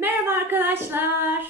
Merhaba arkadaşlar.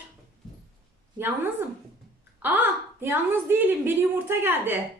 Yalnızım. Aa, yalnız değilim. Bir yumurta geldi.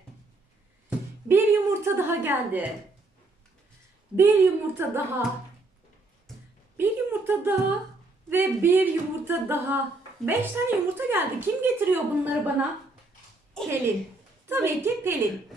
Bir yumurta daha geldi. Bir yumurta daha. Bir yumurta daha ve bir yumurta daha. Beş tane yumurta geldi. Kim getiriyor bunları bana? Pelin. Tabii ki Pelin.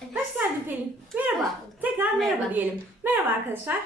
Hoş geldin Pelin. Merhaba. Tekrar Merhaba. diyelim. Merhaba arkadaşlar.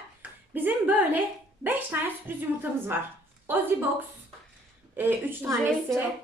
Bizim böyle 5 tane sürpriz yumurtamız var. Ozzy Box 3 tanesi. Joy Top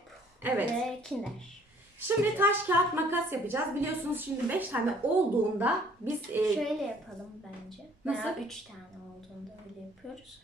Evet. Ve Kinder. Şimdi taş kağıt makas yapacağız. Biliyorsunuz şimdi 5 tane olduğunda biz e, Şöyle yapalım bence. Nasıl? Veya üç tane olduğunda öyle yapıyoruz.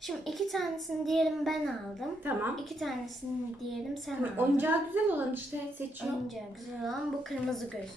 Şimdi iki tanesini diyelim ben aldım. tamam. İki tanesini diyelim sen Tamam, aldın. Oyuncağı güzel olan işte seçiyor. Oyuncağı güzel olan bu kırmızı göz.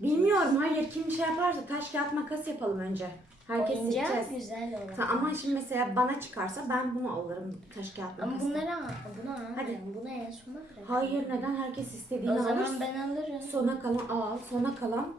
Bilmiyorum hayır kim şey yaparsa taş kağıt makas yapalım önce. Herkes Oyuncağı seçeceğiz. güzel olan. Tamam, ama şimdi mesela bana çıkarsa ben bunu alırım taş kağıt Ama makas. bunları al. Bunu al. Hadi. Bunu en sona bırak. Hayır neden herkes istediğini O alır. zaman ben alırım. Sona kalan al, sona kalan.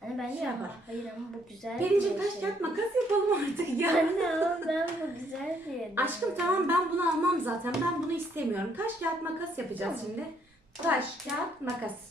Hani bence Şey yapar. Hayır ama bu güzel. Pelincim diye taş şey. kağıt makas yapalım artık ya. Anne ama ben bu güzel diye. Aşkım tamam ben bunu almam zaten. Ben bunu istemiyorum. Taş kağıt makas yapacağız Tamam. şimdi. Taş kağıt makas.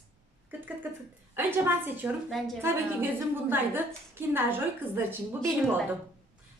Kıt kıt kıt. kıt. Önce ben seçiyorum. Bence Tabii ki gözüm bundaydı. Kinder Joy kızlar için. Bu benim Şimdi oldu.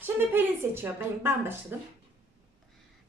Şimdi Pelin seçiyor. Ben, ben başladım.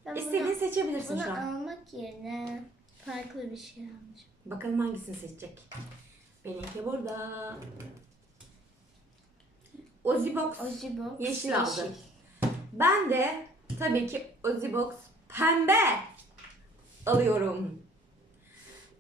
Ben İstediğini bunu- seçebilirsin Bunu şu an. almak yerine farklı bir şey alacağım. Bakalım hangisini seçecek. Benimki burada. Ozzy Box. Ozzy Box Yeşil aldı. Ben de tabii ki Ozzy Box pembe alıyorum.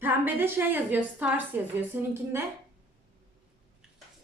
Pembede şey yazıyor, Stars yazıyor. Seninkinde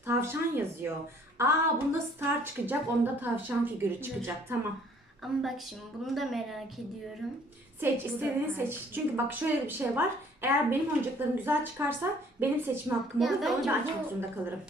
tavşan yazıyor. Aa bunda star çıkacak, onda tavşan figürü çıkacak. Tamam. Ama bak şimdi bunu da merak ediyorum. Seç, istediğini seç. Çünkü bak şöyle bir şey var. Eğer benim oyuncaklarım güzel çıkarsa benim seçme hakkım Ya olur ve onu bence da bu- açmak zorunda kalırım.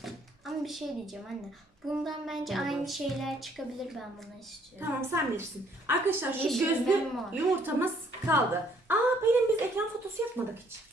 Ama bir şey diyeceğim anne. Bundan bence aynı şeyler çıkabilir ben bunu istiyorum. Tamam sen bilirsin. Arkadaşlar şu Yeşil gözlü ve mor. yumurtamız kaldı. Aa Pelin biz ekran fotosu yapmadık hiç.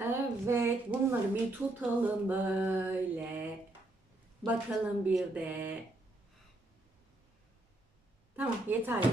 Evet bunları bir tutalım böyle. Bakalım bir de. Tamam yeterli.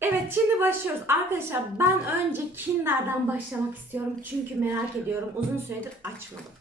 Evet şimdi başlıyoruz. Arkadaşlar ben önce Kinder'den başlamak istiyorum. Çünkü merak ediyorum. Uzun süredir açmadım.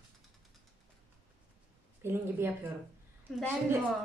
Pelin gibi yapıyorum. Ben Şimdi- mor.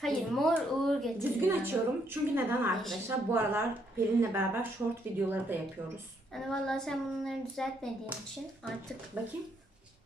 Hayır mor uğur getiriyor. Düzgün açıyorum. Çünkü neden arkadaşlar? Bu aralar Pelin'le beraber short videoları da yapıyoruz. Hani vallahi sen bunları düzeltmediğin için artık Bakayım.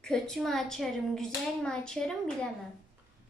kötü mü açarım, güzel mi açarım bilemem.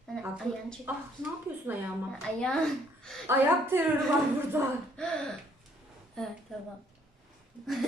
Hani Haklı. ayağını çek. Ah ne yapıyorsun ayağıma? Ha, Ayağın. Ayak terörü var burada. Evet tamam.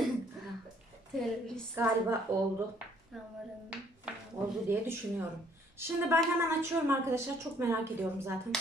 Terörist. Galiba oldu. Damarında. Oldu diye düşünüyorum. Şimdi ben hemen açıyorum arkadaşlar. Çok merak ediyorum zaten.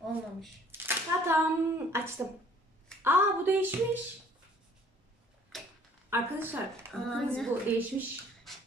Olmamış. Tatam açtım. Aa bu değişmiş. Arkadaşlar bakınız Aynen. bu değişmiş.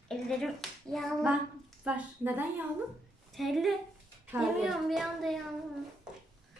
Ellerim yağlı. Ben ver. Neden yağlı? Terli. Terli. Bilmiyorum bir anda yağlı.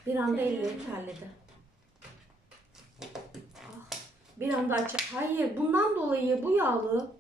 Bir anda elleri terledi. Ah, Bir anda aç. Hayır, bundan dolayı bu yağlı.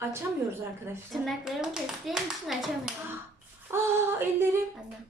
Açamıyoruz arkadaşlar. Tırnaklarımı kestiğim için açamıyorum. Aa ellerim. Anne.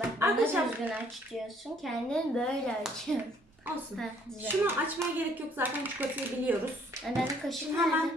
Bak bana Arkadaşlar- düzgün aç diyorsun. Kendin böyle açıyorsun. Olsun. Ha, güzel. Şunu açmaya gerek yok zaten çikolatayı biliyoruz. De kaşık nerede? hemen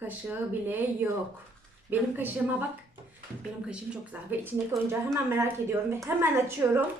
kaşığı bile yok. Benim kaşığıma bak. Benim kaşığım çok güzel ve içindeki oyuncağı hemen merak ediyorum ve hemen açıyorum.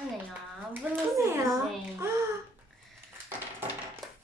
Anne ya bu Bu nasıl ne ya? şey? Aa,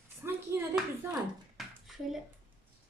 sanki yine de güzel. Şöyle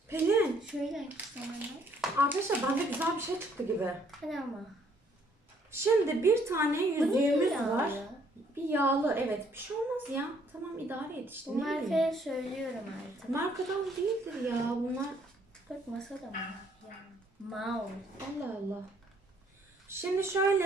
Pelin. şöyle açsana. Arkadaşlar bende güzel bir şey çıktı gibi. Hadi ama. Şimdi bir tane yüzüğümüz var. Bir yağlı evet. Bir şey olmaz ya. Tamam idare et işte. Bu ne bileyim. markaya söylüyorum artık. Markadan değildir ya bunlar. Bak masada mı? Ya. Mau. Allah Allah. Şimdi şöyle.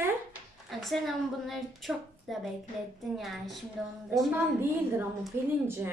Yani sen ama bunları çok da beklettin yani. Şimdi onu da Ondan şey- değildir ama Pelin'cim.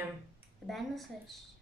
Ben nasıl açacağım?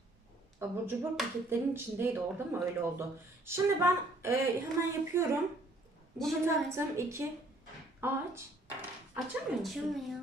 Abur cubur paketlerin içindeydi orada mı öyle oldu. Şimdi ben e, hemen yapıyorum. Bunu Şimdi taktım. iki. Aç. Açamıyor musun? Açılmıyor.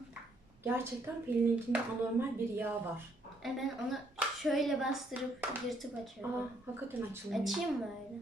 Gerçekten Pelin'inkinde anormal bir yağ var. E ben onu şöyle bastırıp yırtıp açıyorum. Aa hakikaten açılmıyor. Açayım mı öyle?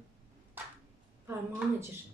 Parmağın acır.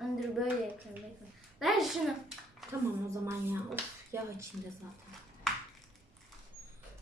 Anne dur böyle yapıyorum bekle. Ver şunu. Tamam o zaman ya. Of yağ içinde zaten.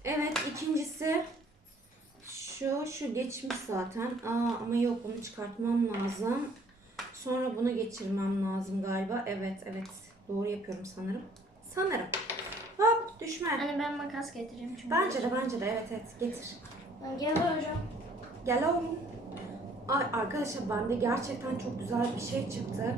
Evet ikincisi şu şu geçmiş zaten. Aa ama yok bunu çıkartmam lazım. Sonra bunu geçirmem lazım galiba. Evet evet doğru yapıyorum sanırım. Sanırım. Hop düşme. Anne ben makas getireyim çünkü. Bence de bence de evet evet getir. Ben Geliyorum. Gel oğlum. Ay arkadaşlar bende gerçekten çok güzel bir şey çıktı.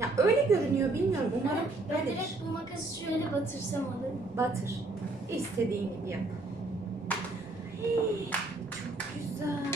Ya öyle görünüyor bilmiyorum. Umarım Ben öyledir. direkt bu makası şöyle batırsam olur? Batır. İstediğin gibi yap. Hey, çok güzel.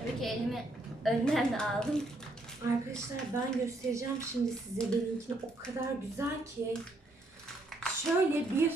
Tabii ki elimi önden de aldım. Arkadaşlar ben göstereceğim şimdi size benimkini o kadar güzel ki. Şöyle bir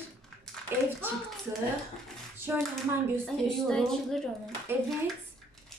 ev çıktı. Şöyle hemen Anne üstü gösteriyorum. açılır onun. Evet.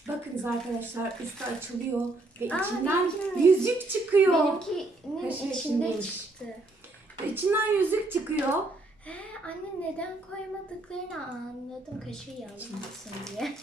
Bakınız arkadaşlar üstü açılıyor ve Aa, içinden benimkinin- yüzük çıkıyor. Benimkinin şey içinde çıktı. İçinden yüzük çıkıyor. He anne neden koymadıklarını anladım. Kaşığı yanmasın diye.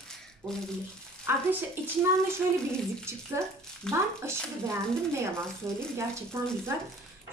Olabilir. Arkadaşlar içinden de şöyle bir yüzük çıktı. Ben aşırı beğendim ne yalan söyleyeyim. Gerçekten güzel.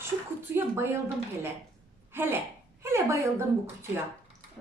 Şu kutuya bayıldım hele. Hele. Hele bayıldım bu kutuya.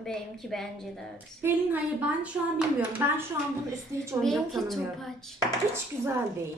Benimki bence daha güzel. Pelin hayır ben şu an bilmiyorum. Ben şu an bunun üstüne hiç oyuncak Benimki tanımıyorum. topaç. Hiç güzel değil.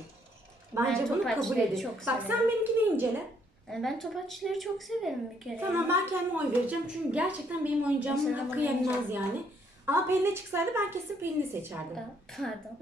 Bence Ben bunu kabul topaçları edin. çok Bak sen severim. benimkini incele. Yani ben topaçları çok severim bir kere. Tamam ben kendime oy vereceğim. Çünkü gerçekten benim oyuncağımın Mesela hakkı bana yenmez yani. Ama Pelin'e çıksaydı ben kesin Pelin'i seçerdim. Aa, Pardon.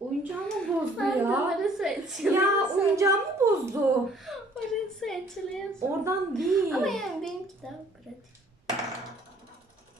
Oyuncağımı bozdu Pardon ya. orası açılıyor. Ya oyuncağımı bozdu. Orası açılıyor. Oradan değil. Ama yani benimki daha pratik.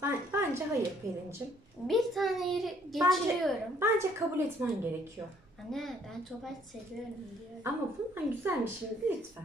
Ben, bence hayır Pelin'cim. Bir tane yeri geçiriyorum. Bence kabul etmen gerekiyor. Anne ben topaç seviyorum diyor. Ama bundan güzelmiş şimdi lütfen.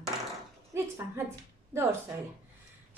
Lütfen hadi. Doğru söyle.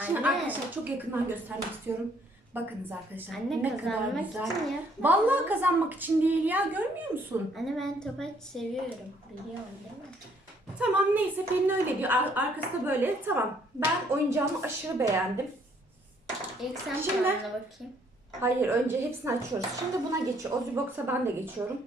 Şimdi Anne. arkadaşlar çok yakından göstermek istiyorum. Bakınız arkadaşlar Anne ne kadar kazanmak güzel. için ya. Vallahi kazanmak için değil ya görmüyor musun? Anne ben topaç seviyorum. Biliyorum değil mi? Tamam neyse Pelin öyle diyor. Ar- arkası da böyle. Tamam ben oyuncağımı aşırı beğendim. İlk sen Şimdi- bakayım. Hayır önce hepsini açıyoruz. Şimdi buna geçiyor. Ozibox'a ben de geçiyorum.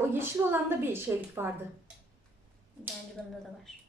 O yeşil olanda bir şeylik vardı. Bence bunda da var.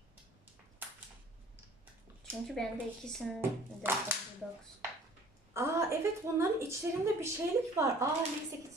Çünkü bende ikisinin de box. Aa evet bunların içlerinde bir şeylik var. Aa neyse ki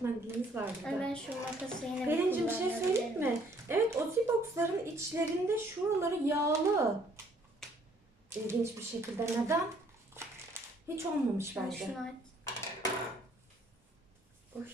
mendilimiz var burada. Anne ben şu makası yine Pelin'cim bir şey söyleyeyim mi? Evet Ozibox'ların içlerinde şuraları yağlı. İlginç bir şekilde. Neden? Hiç olmamış Ben bence. şunu aç. Oy,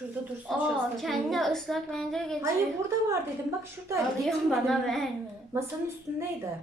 şurada dursun. şu Oo mendil. ıslak mendil getiriyor. Hayır burada var dedim. Bak şuradaydı. Alıyorum bana Getirmedim. vermiyor. Masanın üstündeydi.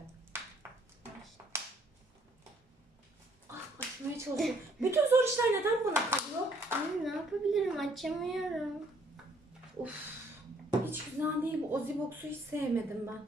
Ah açmaya çalışıyorum. Bütün zor işler neden bana kalıyor? Anne ne yapabilirim açamıyorum. Uf, hiç güzel değil bu Ozibox'u hiç sevmedim ben.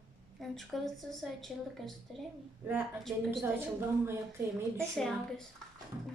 Yani çikolatası açıldı göstereyim mi? Ve Açık benimki de açıldı ama hayatta yemeyi düşünüyorum. göz.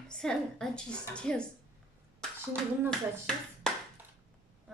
Sen aç istiyorsun. Şimdi bunu nasıl açacağız?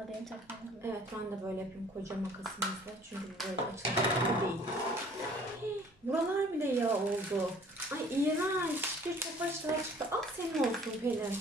Aa, benim takmam lazım. Evet ben de böyle yapayım koca makasımızla. Çünkü bu böyle açılacak değil. Buralar bile yağ oldu. Ay iğrenç. Bir topaç daha çıktı. Al senin olsun Pelin.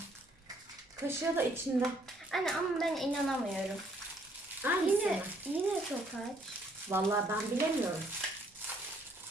Kaşığı da içinde. Anne ama ben inanamıyorum. Aynısı Yine yine topaç. Vallahi ben bilemiyorum.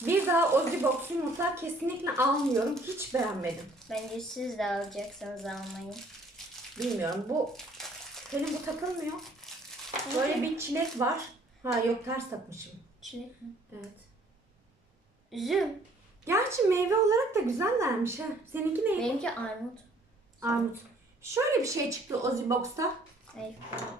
Bir daha Ozibox yumurta kesinlikle almıyorum. Hiç beğenmedim. Bence siz de alacaksınız almayı. Bilmiyorum. Bu Pelin bu takılmıyor. Böyle bir çilek var. Ha yok ters takmışım. Çilek mi? Evet. Üzüm. Gerçi meyve olarak da güzellermiş ha. Seninki neydi? Benimki armut. Armut. Şöyle bir şey çıktı Ozibox'ta. Ay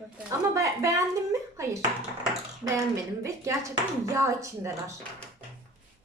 burada. Ama be- beğendim mi? Hayır. Beğenmedim ve gerçekten yağ içindeler.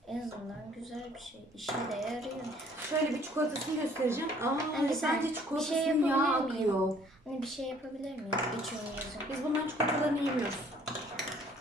En azından güzel bir şey. İşine de yarıyor. Şöyle bir çikolatasını göstereceğim. Aa, Anne, sen bence bir çikolatasının şey yağ yapabilir miyim? akıyor. Hani bir şey yapabilir miyiz? İçiyorum yazın. Biz bunların çikolatalarını yemiyoruz.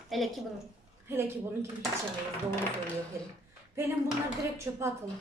Hele ki bunu. Hele ki bununkini hiç yemeyiz. Doğru söylüyor Pelin. Pelin bunları direkt çöpe atalım.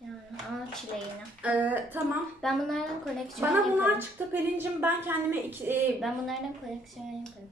Yani aa çileğine. Ee, tamam. Ben bunlardan koleksiyon Bana yaparım. bunlar çıktı Pelin'cim. Ben kendime iki, e, Ben bunlardan koleksiyon yaparım.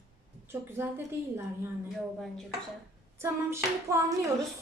çok güzel de değiller yani. Yo bence güzel. Tamam şimdi puanlıyoruz.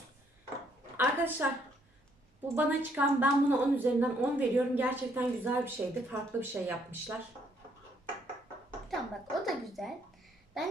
Arkadaşlar bu bana çıkan ben buna 10 üzerinden 10 veriyorum. Gerçekten güzel bir şeydi. Farklı bir şey yapmışlar. Tamam bak o da güzel. Ben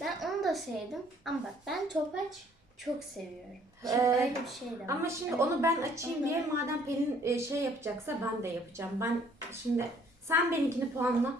ben onu da sevdim ama bak ben topaç çok seviyorum. Şimdi Ee, öyle bir şey de var. Ama şimdi Evet. onu ben açayım diye madem Pelin e, şey yapacaksa ben de yapacağım. Ben şimdi sen benimkini puanla.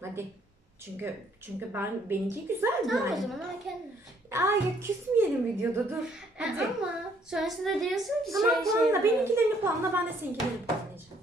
Hadi. Çünkü çünkü ben benimki güzel Tamam o yani. zaman ben kendim. Aa ya küsmeyelim videoda dur. E, Hadi. ama sonrasında diyorsun ki Tamam şey puanla. şey. Benimkilerini puanla ben de seninkilerini puanlayacağım.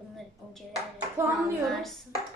Bunları incelerek Puanlıyorum.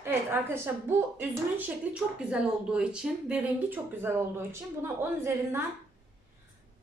Evet arkadaşlar bu üzümün şekli çok güzel olduğu için ve rengi çok güzel olduğu için buna 10 üzerinden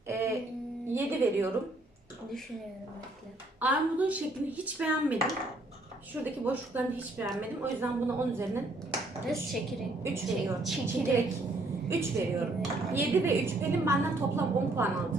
e, Hmm, 7 veriyorum. düşünüyorum bekle. Armudun şeklini hiç beğenmedim. Şuradaki boşluklarını hiç beğenmedim. O yüzden buna 10 üzerinden Nasıl çekirdek? 3 Şey, veriyorum. Çekirdek. 3 veriyorum. 7 ve 3 Pelin benden toplam 10 puan aldı.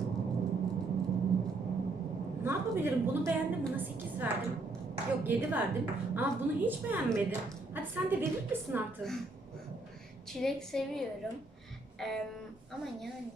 Yapabilirim? Bunu beğendim. Buna 8 verdim. Yok 7 verdim. Ama bunu hiç beğenmedim. Hadi sen de verir misin artık? Çilek seviyorum. Em, ama yani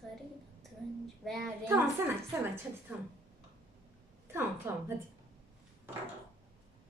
sarı ya da turuncu veya renk. Tamam sen aç sen aç hadi tamam. Tamam tamam hadi.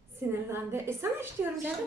Sinirlendi. E sen aç diyorum Sen işte.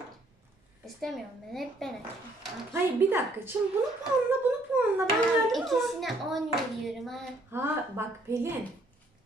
İstemiyorum ben hep ben açıyorum. Hayır bir dakika. Şimdi bunu puanla bunu puanla. Ben verdim ama. ikisine 10 veriyorum ha. Ha bak Pelin.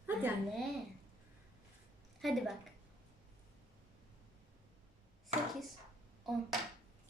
Hadi anne. Anne. Hadi bak. 8 10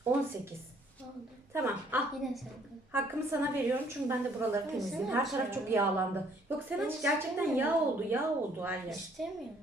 18. oldu. Tamam al. Yine sen. Hakkımı sana veriyorum çünkü ben de buraları temizleyeyim. sen Her taraf çok yağlandı. Yok sen Ben aç gerçekten yağ oldu yağ oldu her yer. İstemiyorum.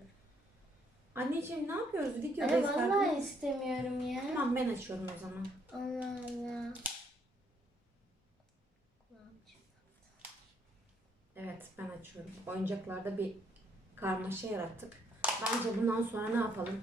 Anneciğim ne yapıyoruz? Anne Videodayız vallahi farkında. istemiyorum ya. Tamam ben açıyorum o zaman. Allah Allah. Evet ben açıyorum. Oyuncaklarda bir karmaşa yarattık. Bence bundan sonra ne yapalım?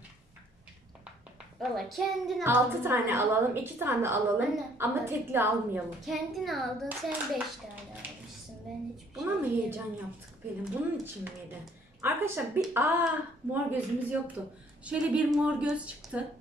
Valla kendin 6 aldın. tane alalım, 2 tane alalım Anne, ama evet. tekli almayalım. Kendin aldın sen 5 tane almışsın. Ben hiçbir Buna şey mı diyemem. heyecan yaptık Pelin? Bunun için miydi? Arkadaşlar bir aa mor gözümüz yoktu. Şöyle bir mor göz çıktı.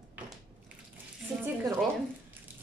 Sticker o. Benim.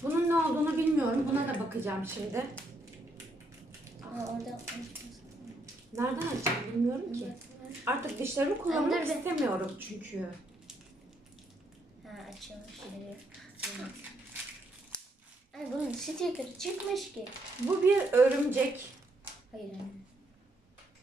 Bunun ne olduğunu bilmiyorum. Buna da bakacağım şimdi. Aa, orada Nereden açacağım bilmiyorum ki. Artık dişlerimi kullanmak Dur bir. istemiyorum çünkü. Ha açılmış yeri. Ay bunun sticker'ı çıkmış ki. Bu bir örümcek. Hayır anne.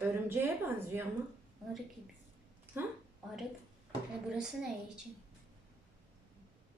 Örümceğe benziyor ama. Arı gibi. Ha? Arı. Yani burası ne için?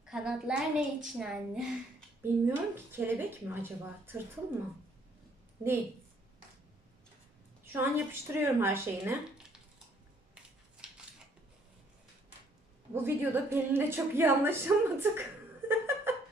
Kanatlar ne için anne? Bilmiyorum ki kelebek mi acaba? Tırtıl mı? Ne? Şu an yapıştırıyorum her şeyini. Bu videoda Pelin'le çok iyi anlaşamadık.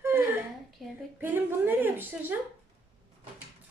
Bu ne be? Kelebek. Pelin bunu nereye yapıştıracağım?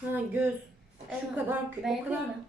Ha göz. Şu kadar kü- o kadar mı?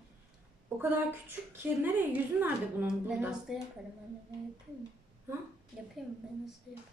o kadar küçük ki nereye? Yüzü nerede bunun Ben burada? hızlı yaparım anne. Ben yapayım mı? Ha? Yapayım mı? Ben hızlı yaparım.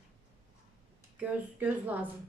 Göz göz lazım.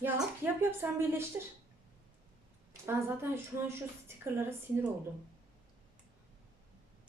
Yap yap yap sen birleştir. Ben zaten şu an şu stickerlara sinir oldum.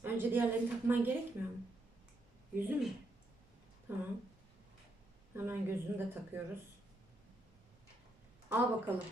Önce diğerlerini takman gerekmiyor mu? Yüzü mü? Tamam. Hemen gözünü de takıyoruz. Al bakalım.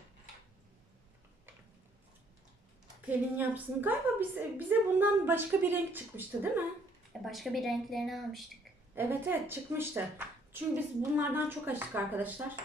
Pelin yapsın. Galiba bize, bize bundan başka bir renk çıkmıştı değil mi? E başka bir renklerini almıştık. Evet evet çıkmıştı. Çünkü biz bunlardan çok açtık arkadaşlar.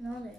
Ne oluyor?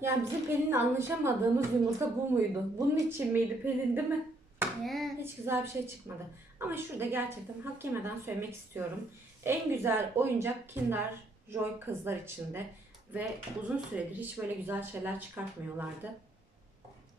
Yani bizim Pelin'le anlaşamadığımız yumurta bu muydu? Bunun için miydi Pelin değil mi? Ya. Hiç güzel bir şey çıkmadı. Ama şurada gerçekten hak yemeden söylemek istiyorum. En güzel oyuncak Kinder Joy kızlar içinde. Ve uzun süredir hiç böyle güzel şeyler çıkartmıyorlardı.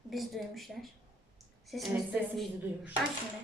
Biz duymuşlar. Sesimiz Evet duymuş. sesimizi duymuşlar. Aç şimdi.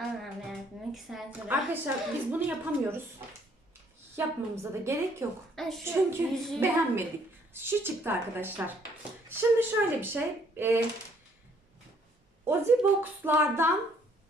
Allah'ım yarabbim. iki saat sonra. Arkadaşlar biz bunu yapamıyoruz. Yapmamıza da gerek yok. Ay, şu Çünkü yüzüğü- beğenmedik. Şu çıktı arkadaşlar. Şimdi şöyle bir şey. E, Ozi Box'lardan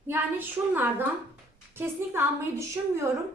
yani şunlardan kesinlikle almayı düşünmüyorum.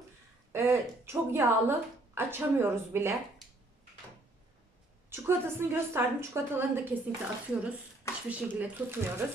E, çok yağlı. Açamıyoruz bile. Çikolatasını gösterdim. Çikolatalarını da kesinlikle atıyoruz. Hiçbir şekilde tutmuyoruz.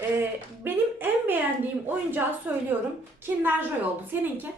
E, benim en beğendiğim oyuncağı söylüyorum. Kinder Joy oldu. Seninki?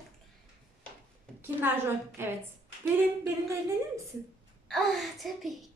Kinder Joy. Evet. Benim, benimle evlenir misin? Ah tabii ki.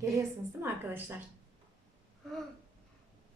Görüyorsunuz değil mi arkadaşlar?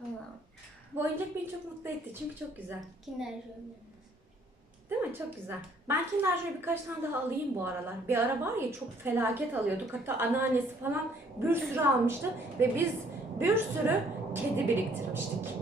Allah'ım. Bu oyuncak beni çok mutlu etti çünkü çok güzel. Kinder Joy. Değil mi? Çok güzel. Ben Kinder Joy birkaç tane daha alayım bu aralar. Bir ara var ya çok felaket alıyorduk. Hatta anneannesi falan bir sürü almıştı. Ve biz bir sürü kedi biriktirmiştik.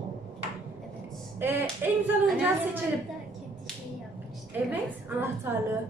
Evet. Ee, en güzel oyuncağı Anneannem seçelim. orada kedi şeyi yapmıştı. Evet, anahtarlığı.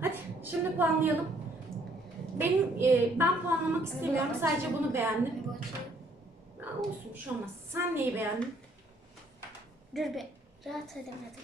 Hadi şimdi puanlayalım. Benim e, ben puanlamak istemiyorum. Sadece bunu beğendim. Ya olsun bir şey olmaz. Sen neyi beğendin? Dur bir rahat edemedim.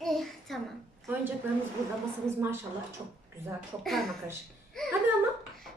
Eh tamam. Oyuncaklarımız burada. Masamız maşallah çok güzel. Çok karma karışık. Hadi ama.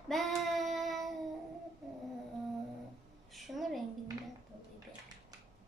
Ben şunun renginden dolayı bir.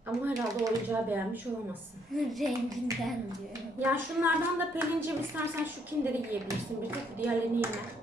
Ama herhalde oyuncağı beğenmiş olamazsın. renginden diyorum. Ya şunlardan da Pelin'cim istersen şu kinderi yiyebilirsin. Bir tek diğerlerini yeme.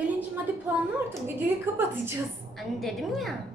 Pelin'cim hadi puanla artık. Videoyu kapatacağız. Hani dedim ya.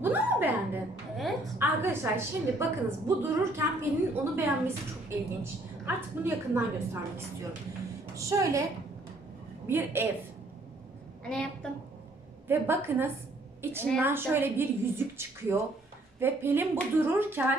Bunu mu beğendin? Evet. Arkadaşlar şimdi bakınız bu dururken Pelin'in onu beğenmesi çok ilginç. Artık bunu yakından göstermek istiyorum. Şöyle bir ev Anne yaptım. ve bakınız içinden şöyle bir yüzük çıkıyor. Ve Pelin bu dururken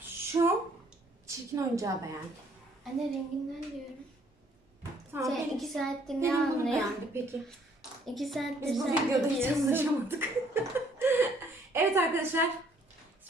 şu çirkin oyuncağı beğendi. Anne renginden diyorum. Tamam Sen iki saattir ne Pelin bunu anlıyorsun? beğendi peki. İki saattir Biz bu sen videoda hiç diyorsun? anlaşamadık. evet arkadaşlar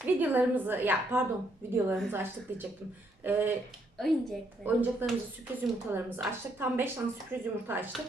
videolarımızı ya pardon videolarımızı açtık diyecektim. Ee, Oyuncaklar. oyuncaklarımızı, sürpriz yumurtalarımızı açtık. Tam 5 tane sürpriz yumurta açtık.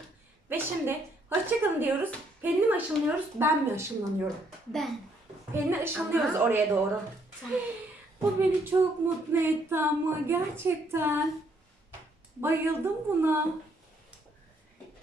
Ve şimdi hoşçakalın diyoruz. Pelin'i mi ışınlıyoruz, ben mi ışınlanıyorum? Ben. Pelin'i ışınlıyoruz Ama- oraya doğru. Bu beni çok mutlu etti ama gerçekten. Bayıldım buna.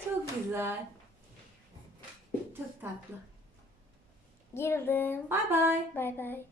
Çok güzel. Çok tatlı. Girdim. Bay bay. Bay bay.